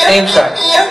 Same sex.